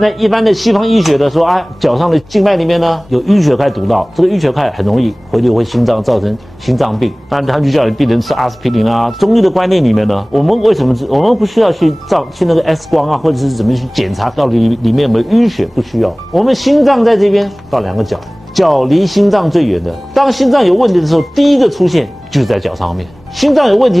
那一般的西方医学的说啊，脚上的静脉里面呢有淤血块堵到，这个淤血块很容易回流回心脏，造成心脏病。那他就叫你病人吃阿司匹林啊。中医的观念里面呢，我们为什么我们不需要去照去那个 X 光啊，或者是怎么去检查到底里面有没有淤血？不需要。我们心脏在这边到两个脚，脚离心脏最远的。当心脏有问题的时候，第一个出现就是在脚上面。心脏有问题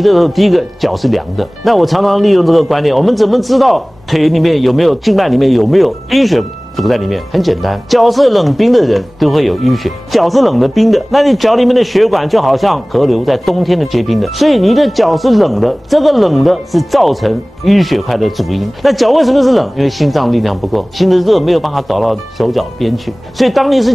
的时候，第一个脚是凉的。那我常常利用这个观念，我们怎么知道腿里面有没有静脉里面有没有淤血堵在里面？很简单，脚是冷冰的人都会有淤血，脚是冷的冰的，那你脚里面的血管就好像河流在冬天的结冰的，所以你的脚是冷的，这个冷的是造成淤血块的主因。那脚为什么是冷？因为心脏力量不够，心的热没有办法导到手脚边去，所以当你是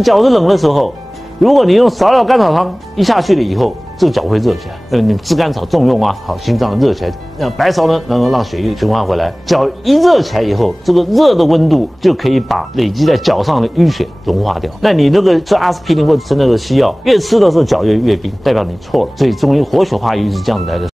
脚是冷的时候，如果你用芍药甘草汤一下去了以后。这个脚会热起来，呃，你炙甘草重用啊，好，心脏热起来。那白芍呢，能够让血液循环回来。脚一热起来以后，这个热的温度就可以把累积在脚上的淤血融化掉。那你那个吃阿司匹林或者吃那个西药，越吃的时候脚越越冰，代表你错了。所以中医活血化瘀是这样子来的。